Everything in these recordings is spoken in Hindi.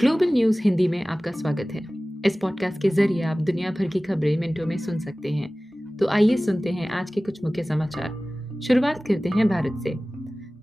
ग्लोबल न्यूज़ हिंदी में आपका स्वागत है। इस पॉडकास्ट के ज़रिए आप दुनिया भर की खबरें मिनटों में सुन सकते हैं। तो आइए सुनते हैं आज के कुछ मुख्य समाचार। शुरुआत करते हैं भारत से।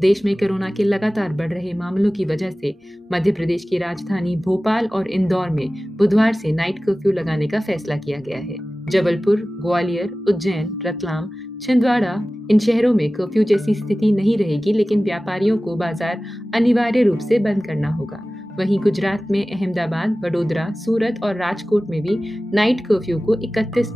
देश में कोरोना के लगातार बढ़ रहे मामलों की वजह से मध्य प्रदेश की राजधानी भोपाल और इंदौर में बुधवार से नाइट कर्फ्यू लगाने का फैसला किया गया है। जबलपुर, ग्वालियर, उज्जैन, रतलाम, छिंदवाड़ा, इन शहरों में कर्फ्यू जैसी स्थिति नहीं रहेगी, लेकिन व्यापारियों को बाज़ार अनिवार्य रूप से बंद करना होगा। वहीं गुजरात में अहमदाबाद, वडोदरा, सूरत और राजकोट में भी नाइट कर्फ्यू को 31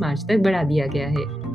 मार्च तक बढ़ा दिया गया है।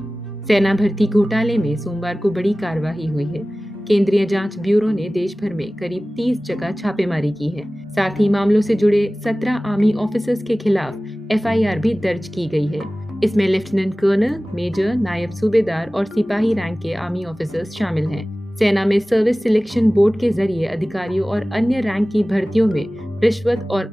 सेना भर्ती घोटाले में सोमवार को बड़ी कार्रवाई हुई है। केंद्रीय जाँच ब्यूरो ने देश भर में करीब 30 जगह छापेमारी की है। साथ ही मामलों से जुड़े 17 आर्मी ऑफिसर्स के खिलाफ एफआईआर भी दर्ज की गई है। इसमें लेफ्टिनेंट कर्नल, मेजर, नायब सूबेदार और सिपाही रैंक के आर्मी ऑफिसर्स शामिल हैं। सेना में सर्विस सिलेक्शन बोर्ड के ज़रिए अधिकारियों और अन्य रैंक की भर्तियों में रिश्वत और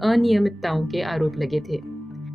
अनियमितताओं के आरोप लगे थे।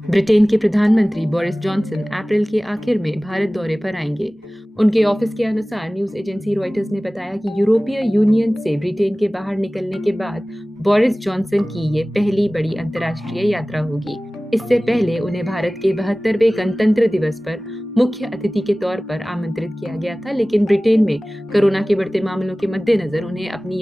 ब्रिटेन के प्रधानमंत्री बोरिस जॉनसन अप्रैल के आखिर में भारत दौरे पर आएँगे। उनके ऑफ़िस के अनुसार न्यूज़ एजेंसी रॉयटर्स ने बताया कि यूरोपीय यूनियन से ब्रिटेन के बाहर निकलने के बाद बोरिस जॉनसन की ये पहली बड़ी अंतर्राष्ट्रीय यात्रा होगी। इससे पहले उन्हें भारत के बहत्तरवे गणतंत्र दिवस पर मुख्य अतिथि के तौर पर आमंत्रित किया गया था, लेकिन ब्रिटेन में कोरोना के बढ़ते मामलों के मद्देनजर उन्हें अपनी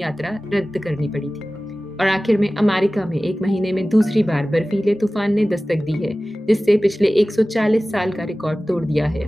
यात्रा रद्द करनी पड़ी थी। और आखिर में अमेरिका में एक महीने में दूसरी बार बर्फीले तूफ़ान ने दस्तक दी है, जिससे पिछले 140 साल का रिकॉर्ड तोड़ दिया है।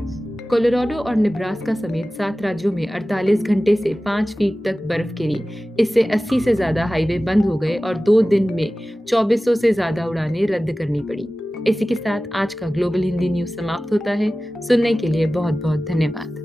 कोलोराडो और निब्रास्का समेत सात राज्यों में 48 घंटे से 5 फीट तक बर्फ़ गिरी। इससे 80 से ज़्यादा हाईवे बंद हो गए और दो दिन में 2400 से ज़्यादा उड़ानें रद्द करनी पड़ी। इसी के साथ आज का ग्लोबल हिंदी न्यूज़ समाप्त होता है। सुनने के लिए बहुत बहुत धन्यवाद।